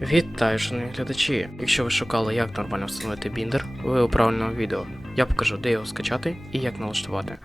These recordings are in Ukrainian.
Вітаю, шановні глядачі! Якщо ви шукали, як нормально встановити біндер, ви у правильному відео. Я покажу, де його скачати і як налаштувати.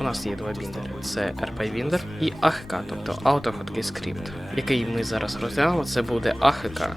У нас є два біндери: це RP Binder і AHK, тобто автоходкий скрипт, який ми зараз розглянемо. Це буде AHK.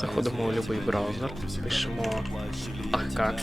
Заходимо у будь-який браузер, пишемо AHK,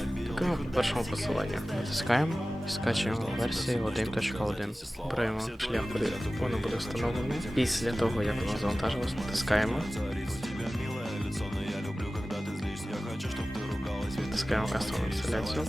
в першому посиланні. натискаємо і скачуємо версію 1.1. Беремо шлях, куди воно буде встановлено. Після того, як воно завантажилось, натискаємо. Натискаємо кастомну інсталяцію,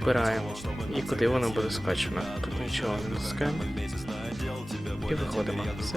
вбираємо і куди воно буде скачано. Тут нічого не натискаємо. І виходимо. Все.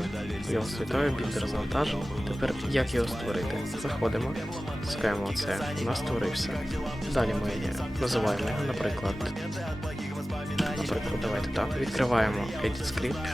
Я вас вітаю, біндер завантажений. Тепер як його створити? Заходимо, натискаємо оце. У нас створився. Далі ми називаємо його, наприклад. Наприклад, давайте так. Відкриваємо Edit Script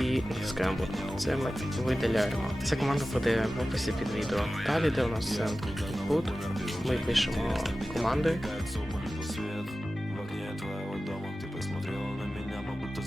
і натискаємо. Це ми видаляємо. Ця команда буде в описі під відео. Далі, де у нас send input, ми пишемо команди.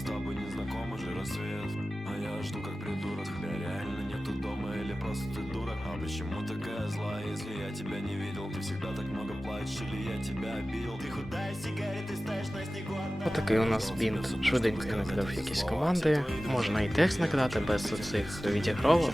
с тобой не знакомы же рассвет А я жду как придурок, тебя реально нету дома или просто ты дурак А почему такая злая, если я тебя не видел Ты всегда так много плачешь или я тебя обидел Ты худая сигареты ставишь на снегу Отакий у нас бінт. Швиденько я накидав якісь команди. Можна і текст накидати без цих відігровок.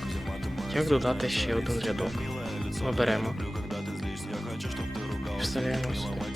Як додати ще один рядок? Ми беремо. і Вставляємо сюди.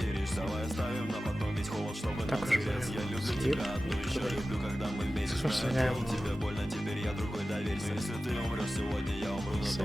Слів. Це Вставляємо. Все.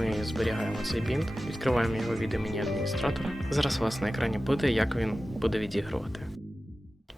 Ми зберігаємо цей бінт, відкриваємо його від імені адміністратора. Зараз у вас на екрані буде, як він буде відігрувати.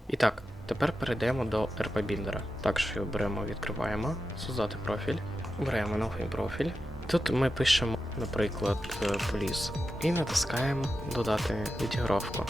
І так, тепер перейдемо до RP біндера. Також його беремо, відкриваємо, создати профіль, беремо новий профіль. Тут ми пишемо, наприклад, поліс і натискаємо додати відігровку.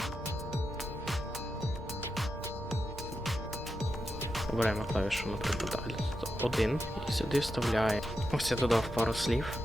Обираємо клавішу, наприклад, Alt 1 і сюди вставляємо. Ось я додав пару слів,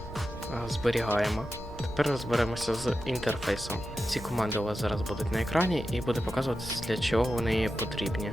зберігаємо. Тепер розберемося з інтерфейсом. Ці команди у вас зараз будуть на екрані і буде показуватися, для чого вони потрібні.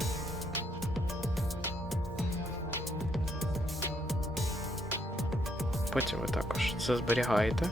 Потім ви також це зберігаєте,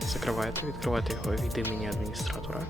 закриваєте, відкриваєте його від імені адміністратора.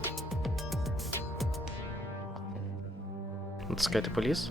Натискаєте поліс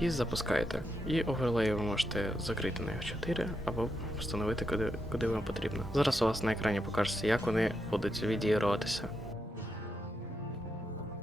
і запускаєте. І оверлеї ви можете закрити на F4 або встановити куди, куди вам потрібно. Зараз у вас на екрані покажеться, як вони будуть відігруватися.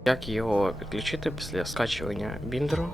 Як його підключити після скачування біндеру,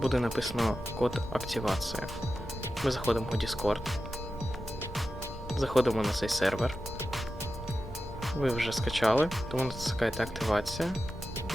буде написано код активації. Ми заходимо у Discord, заходимо на цей сервер. Ви вже скачали, тому натискаєте активація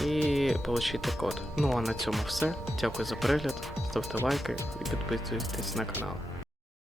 і получите код. Ну а на цьому все. Дякую за перегляд, ставте лайки і підписуйтесь на канал.